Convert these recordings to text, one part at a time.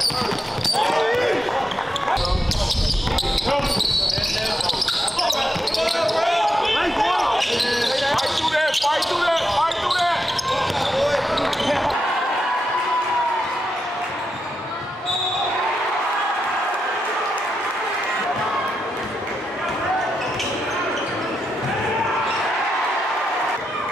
Oh,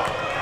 Wow.